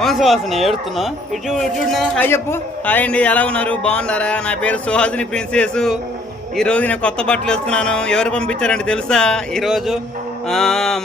వంశవాసన ఏడుతున్నా ఇటు చూడనా? హాయ్ చెప్పు. హాయ్ అండి ఎలా ఉన్నారు? బాగున్నారా? నా పేరు సుహాసిని ప్రిన్సెస్. ఈరోజు నేను కొత్త బట్టలు వేస్తున్నాను ఎవరు పంపించారంటే తెలుసా? ఈరోజు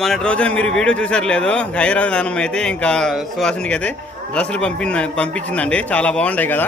మన రోజున మీరు వీడియో చూసారు లేదు? గైరాజు నాన్నమ్మ అయితే ఇంకా సుహాసిని అయితే డ్రెస్సులు పంపింది పంపించిందండి. చాలా బాగుంటాయి కదా.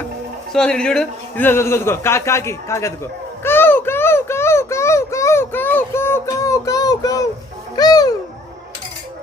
సుహాసిని చూడు. ఇది అదుకో కా కాకి కాకి అదుకో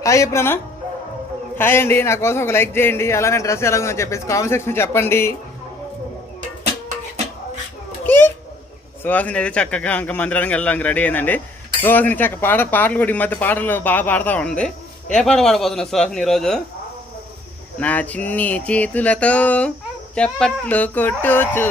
హాయ్ చెప్పినా హాయ్ అండి నా కోసం ఒక లైక్ చేయండి అలానే డ్రెస్ ఎలా ఉందని చెప్పేసి కామెంట్ సెక్షన్ చెప్పండి. సుహాసిని అయితే చక్కగా ఇంకా మందిరానికి వెళ్ళడానికి రెడీ అయిందండి. సుహాసిని చక్క పాట పాటలు కూడా ఈ మధ్య పాటలు బాగా పాడుతూ ఉంది. ఏ పాట పాడబోతున్నా సుహాసిని ఈరోజు? నా చిన్ని చేతులతో చప్పట్లు కొట్టుచు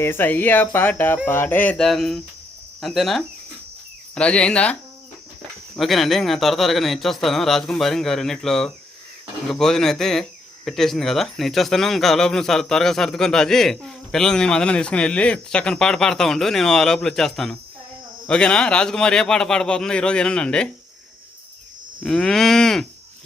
ఏ సయ్య పాట పాడేదన్ అంతేనా? రాజు అయిందా? ఓకేనండి ఇంకా త్వర త్వరగా నేను ఇచ్చొస్తాను. రాజకుమారి ఇంకా రెండిట్లో ఇంకా భోజనం అయితే పెట్టేసింది కదా. నేను ఇచ్చేస్తాను. ఇంకా ఆ లోపల నువ్వు త్వరగా సర్దుకొని రాజీ. పిల్లల్ని మదన తీసుకుని వెళ్ళి చక్కని పాట పాడుతూ ఉండు. నేను ఆ లోపల వచ్చేస్తాను. ఓకేనా? రాజకుమార్ ఏ పాట పాడబోతుందో ఈరోజు వినండి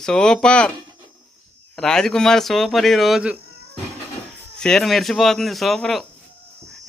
సూపర్. రాజకుమార్ సూపర్ ఈరోజు చీర మెరిసిపోతుంది. సూపరు.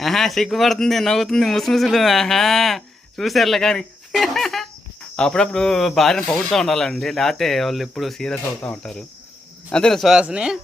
ఆహా సిగ్గుపడుతుంది నవ్వుతుంది ముసుముసులు. ఆహా. చూసారులే కానీ. అప్పుడప్పుడు భార్యను పొగుడుతూ ఉండాలండి. లేకపోతే వాళ్ళు ఎప్పుడు సీరియస్ అవుతూ ఉంటారు. అంతేనా సుహాసిని?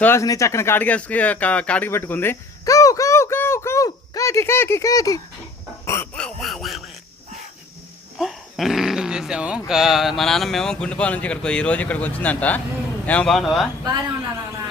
సుహాసిని చక్కని కాడికి వేసుకు- కా- కాడికి పెట్టుకుంది. కౌ కౌ కౌ కౌ. కాకి కాకి కాకి. చేసాము ఇంకా మా నాన్నమేమో గుండెపాల నుంచి ఇక్కడికి ఈ రోజు ఇక్కడికి వచ్చిందంట. ఏమో బాగున్నావా?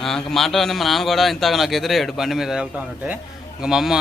ఆ, ఇంకా మాటలోనే మా నాన్న కూడా ఇంతగా నాకు ఎదురయ్యాడు బండి మీద వెళ్తా ఉన్నట్టే ఇంకా మా అమ్మ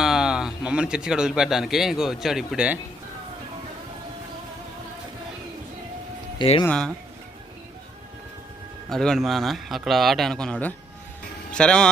మా అమ్మని చర్చి ఇక్కడ వదిలిపెట్టడానికి ఇంకో వచ్చాడు ఇప్పుడే. ఏడు మా నాన్న. అడగండి మా నాన్న అక్కడ ఆట అనుకున్నాడు. సరేమా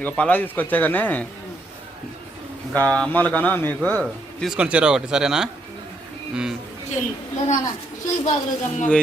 ఇక పలా తీసుకొచ్చా కానీ ఇంకా అమ్మాలు కానా మీకు తీసుకొని చెరో ఒకటి సరేనా?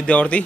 ఇది ఎవరిది?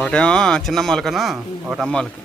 ఒకటేమో చిన్న మొలకను ఒకటి అమ్మోలకి.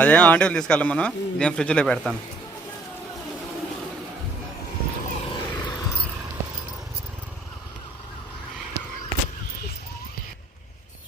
అదేం ఆంటీలు తీసుకెళ్ళాం మనం ఇదేం ఫ్రిడ్జ్లో పెడతాను.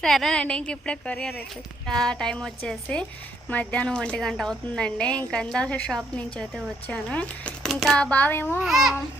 సరేనండి ఇంక ఇప్పుడే కొరియర్ అయితే టైం వచ్చేసి మధ్యాహ్నం ఒంటి గంట అవుతుందండి. ఇంకా ఇందాక షాప్ నుంచి అయితే వచ్చాను. ఇంకా బావేమో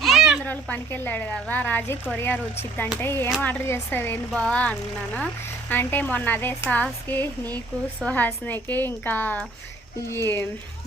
మహేంద్రాలు పనికి వెళ్ళాడు కదా రాజీ కొరియర్ వచ్చిందంటే ఏం ఆర్డర్ చేస్తావు ఏంది బావా అన్నాను. అంటే మొన్న అదే సాస్కి నీకు సుహాసినికి ఇంకా ఈ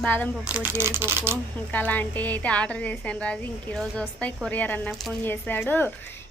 బాదం పప్పు జీడిపప్పు ఇంకా అలాంటివి అయితే ఆర్డర్ చేశాను రాజు. ఇంక ఈరోజు వస్తాయి కొరియర్ అన్న ఫోన్ చేశాడు.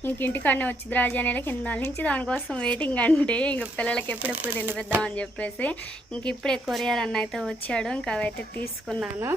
ఇంక ఇంటికాడనే వచ్చింది రాజు అనేలా కింద నుంచి దానికోసం వెయిటింగ్ అంటే ఇంక పిల్లలకి ఎప్పుడెప్పుడు తినిపిద్దామని చెప్పేసి ఇంక ఇప్పుడే కొరియర్ అన్న అయితే వచ్చాడు ఇంకా అవైతే తీసుకున్నాను.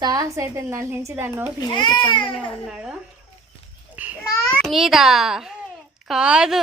సాహస్ అయితే దాని నుంచి దాన్ని ఓపెన్ చేసి పండునే ఉన్నాడు. మీదా? కాదు.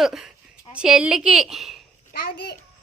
చెల్లికి.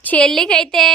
చెల్లికి అయితే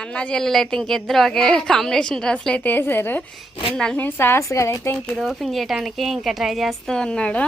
అన్న చెల్లెలు అయితే ఇంకిద్దరు ఒకే కాంబినేషన్ డ్రెస్సులు అయితే వేసారు నేను దాని నుంచి సాహస్ గడ అయితే ఇంక ఇది ఓపెన్ చేయడానికి ఇంకా ట్రై చేస్తూ ఉన్నాడు.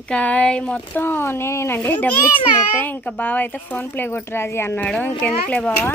ఇంకా మొత్తం నేనేనండి. డబ్బులు ఇచ్చినట్టే. ఇంకా బావ అయితే ఫోన్ ప్లే కొట్టురాది అన్నాడు. ఇంకెందుకులే బావా?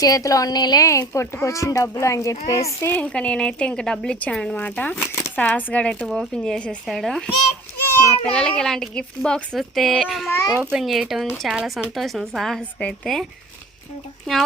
చేతిలో ఉన్నీలే కొట్టుకొచ్చిన డబ్బులు అని చెప్పేసి ఇంకా నేనైతే ఇంకా డబ్బులు ఇచ్చాను అనమాట అయితే ఓపెన్ చేసేసాడు మా పిల్లలకి ఇలాంటి గిఫ్ట్ బాక్స్ వస్తే ఓపెన్ చేయటం చాలా సంతోషం సాహస్కి అయితే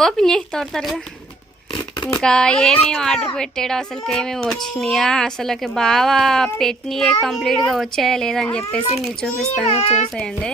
ఓపెన్ చేసి తోడతారుగా. ఇంకా ఏమేమి ఆర్డర్ పెట్టాడో అసలుకి ఏమేమి వచ్చినాయా అసలుకి బాగా పెట్టినయే కంప్లీట్గా వచ్చాయా లేదా అని చెప్పేసి మీకు చూపిస్తాను చూసేయండి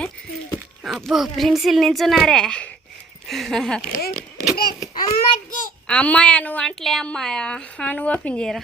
అబ్బో ప్రిన్సిల్ నించున్నారే అమ్మాయా నువ్వు అంటలే అమ్మాయా నువ్వు ఓపెన్ చేయరా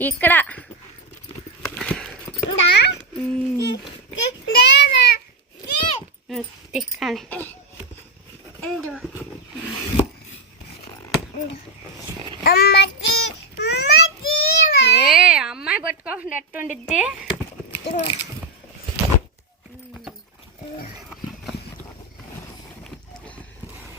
ఇక్కడ. ఉమ్, తిక్కాలి ఏ అమ్మాయి పట్టుకోకుండా ఎట్టుండిద్ది అబ్బా.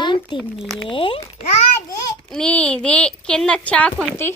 ఏంటి నీది. కింద చాకు ఉంది.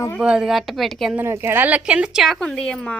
అబ్బో అది గట్టపెట్టి కింద నొక్కాడు. అలా కింద చాకు ఉంది అమ్మా.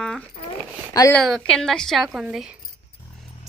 అల్లు కింద చాకు ఉంది.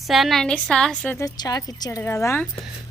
సరేనండి సాహస్ అయితే చాక్ ఇచ్చాడు కదా.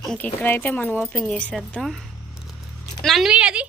ఇంక ఇక్కడైతే మనం ఓపెన్ చేసేద్దాం. నన్ను వీడది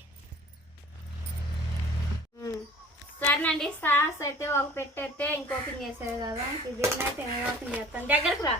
సరేనండి సాహస్ అయితే ఒక పెట్టయితే ఇంక ఓపెన్ చేశాడు కదా దీన్ని అయితే నేను ఓపెన్ చేస్తాను దగ్గరకు రా.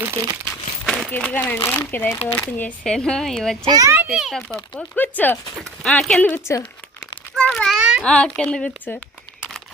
ఇది ఇదిగానండి ఇంక ఇదైతే ఓపెన్ చేసాను. ఇవి వచ్చేసి పిస్తా పప్పు. కూర్చో. ఆ, కింద కూర్చో. ఆ, కింద కూర్చో.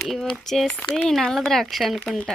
ఇవి వచ్చేసి నల్ల ద్రాక్ష అనుకుంటా.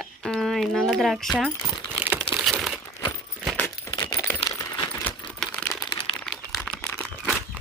నల్ల ద్రాక్ష.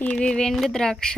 ఇవి వెండి ద్రాక్ష.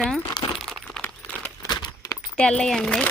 తెల్లయండి.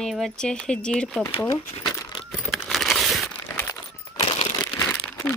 ఇవి వచ్చేసి జీడిపప్పు.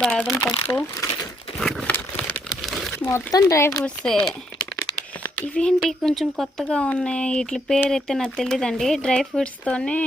బాదం పప్పు. మొత్తం డ్రై ఫ్రూట్సే. ఇవేంటి కొంచెం కొత్తగా ఉన్నాయి? వీటి పేరు అయితే నాకు తెలియదండి డ్రై ఫ్రూట్స్తోనే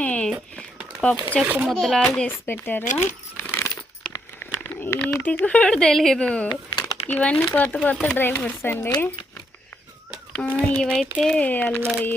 పప్పు చెక్కు ముద్దలాలు చేసి పెట్టారు. ఇది కూడా తెలీదు. ఇవన్నీ కొత్త కొత్త డ్రై ఫ్రూట్స్ అండి. ఇవైతే అల్లో ఈ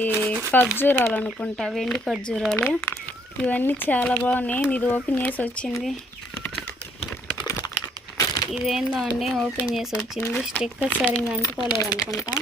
ఖర్జూరాలు అనుకుంటా వెండి ఖర్జూరాలు. ఇవన్నీ చాలా బాగున్నాయి. ఇది ఓపెన్ చేసి వచ్చింది. ఇదేందో అండి ఓపెన్ చేసి వచ్చింది. స్టిక్కర్ సరిగ్గా అంటుకోలేదు అనుకుంటా.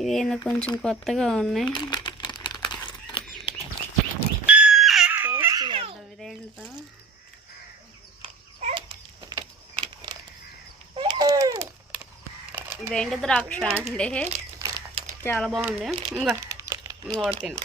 ఇదేందో కొంచెం కొత్తగా ఉన్నాయి. ద్రాక్ష అండి. చాలా బాగుంది. ఇంకా ఇంకోటి తిను.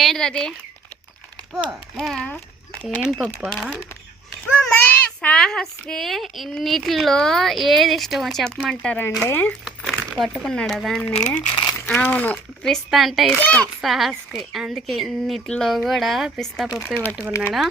ఏంటిది అది? ఏం పప్ప? సాహస్కి ఇన్నిటిలో ఏది ఇష్టమో చెప్పమంటారండి? పట్టుకున్నాడు దాన్ని? అవును పిస్తా అంటే ఇష్టం సాహస్కి అందుకే ఇన్నిటిలో కూడా పిస్తా పప్పే పట్టుకున్నాడు?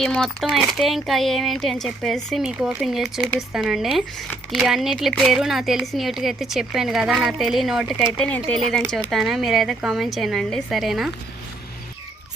ఈ మొత్తం అయితే ఇంకా ఏమేంటి అని చెప్పేసి మీకు ఓపెన్ చేసి చూపిస్తానండి. ఈ అన్నిటి పేరు నాకు తెలిసిన వాటికి అయితే చెప్పాను కదా నాకు తెలియని వాటికైతే నేను తెలియదని చెబుతాను. మీరైతే కామెంట్ చేయండి సరేనా?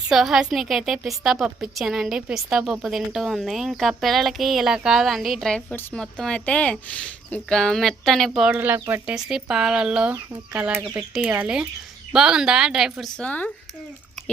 సుహాస్నికి అయితే పిస్తా పప్పు ఇచ్చానండి. పిస్తా పప్పు తింటూ ఉంది. ఇంకా పిల్లలకి ఇలా కాదండి డ్రై ఫ్రూట్స్ మొత్తం అయితే ఇంకా మెత్తని పౌడర్ లాగా పట్టేసి పాలల్లో ఇంకా అలాగ పెట్టియాలి. బాగుందా డ్రై ఫ్రూట్స్?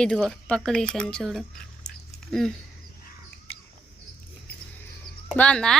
ఇదిగో పక్క తీసాను చూడు. బాగుందా?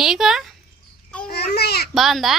నీకు? బాగుందా?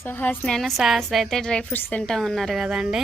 సుహాస్ నేను సాహస్ అయితే డ్రై ఫ్రూట్స్ తింటా ఉన్నారు కదండి.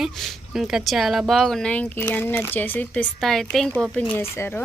ఇంకా చాలా బాగున్నాయి. ఇంక ఇవన్నీ వచ్చేసి పిస్తా అయితే ఇంక ఓపెన్ చేశారు.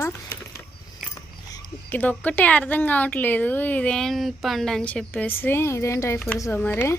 ఇది ఒక్కటే అర్థం కావట్లేదు. ఇదేం పండు అని చెప్పేసి ఇదేం డ్రై ఫ్రూట్స్ మరి?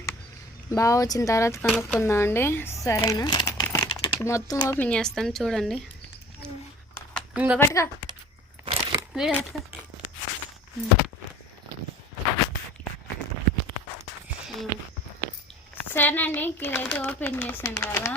బాగా వచ్చిన తర్వాత కనుక్కుందాం అండి. సరేనా? మొత్తం ఓపెన్ చేస్తాను. చూడండి. ఇంకొకటిగా సరేనండి ఇదైతే ఓపెన్ చేశాను కదా.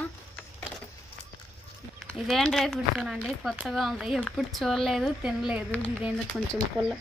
ఇదేం డ్రై ఫ్రూట్స్ అండి కొత్తగా ఉంది. ఎప్పుడు చూడలేదు తినలేదు. ఇదేందో కొంచెం పుల్ల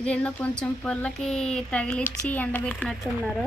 ఇదేందో కొంచెం పుల్లకి తగిలిచ్చి ఎండబెట్టినట్టున్నారు.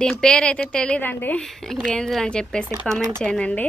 దీని పేరు అయితే తెలియదండి ఇంకేందో అని చెప్పేసి కామెంట్ చేయనండి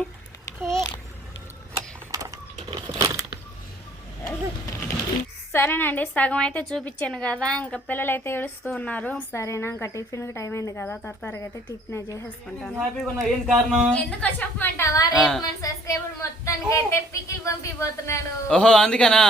సరేనండి సగం అయితే చూపించాను కదా ఇంకా పిల్లలు అయితే ఏడుస్తూ ఉన్నారు. సరేనా ఇంకా టిఫిన్ టైం అయింది కదా త్వరగా అయితే టిఫిన్ చేసేసుకుంటాను. హ్యాపీగా ఉన్నావు ఏం కారణం? ఎందుకో చెప్పమంటావా? రేపు మన సబ్స్క్రైబర్ మొత్తానికి అయితే పికిల్ పంపిపోతున్నాను ఓహో అందుకనా?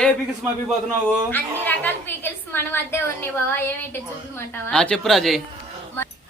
ఏ పిక్స్ మప్పిపోతున్నావు అన్ని రకాల పికిల్స్ మన మధ్య ఉన్నాయి బావా ఏమిటి చూపించమంటావా? ఆ చెప్పు రాజీ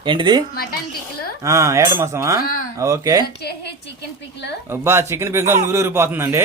ఏంటిది? Mutton pickle. ఏట మాసమా ఓకే. Chicken pickle. అబ్బా చికెన్ పిక్కలు నూరు ఊరిపోతుందండి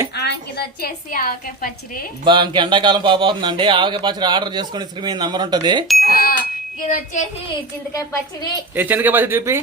వచ్చేసి ఆవకాయ పచ్చడి. బా ఇంక ఎండాకాలం పాపోతుందండి ఆవకాయ పచ్చడి ఆర్డర్ చేసుకుని స్క్రీన్ మీద నంబర్ ఉంటది. ఇది వచ్చేసి చింతకాయ పచ్చడి. ఏ చింతకాయ పచ్చడి చెప్పి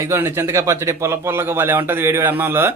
ఇదిగోండి చింతకాయ పచ్చడి పొల్ల పొల్లగా భలే ఉంటది వేడి వేడి అన్నంలో.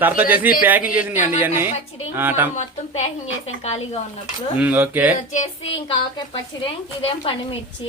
తర్వాత వచ్చేసి ప్యాకింగ్ చేసినాయండి టమాటా ఇవన్నీ. మొత్తం ప్యాకింగ్ చేసాం ఖాళీగా ఉన్నప్పుడు. ఓకే. వచ్చేసి ఇంకా ఆవకాయ పచ్చడి ఇదేం పండుమిర్చి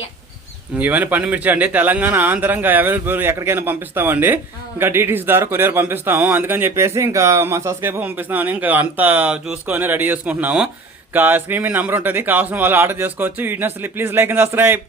ఇవన్నీ పండు మిర్చి అండి తెలంగాణ ఆంధ్రంగా అవైలబుల్ ఎక్కడికైనా పంపిస్తామండి. ఇంకా డీటీసీ ద్వారా కొరియర్ పంపిస్తాము. అందుకని చెప్పేసి ఇంకా మా సబ్స్క్రైబర్ పంపిస్తామని ఇంకా అంతా చూసుకొని రెడీ చేసుకుంటున్నాము. ఇంకా స్క్రీన్ మీద నెంబర్ ఉంటుంది. కావాల్సిన వాళ్ళు ఆర్డర్ చేసుకోవచ్చు. Videos please like and subscribe.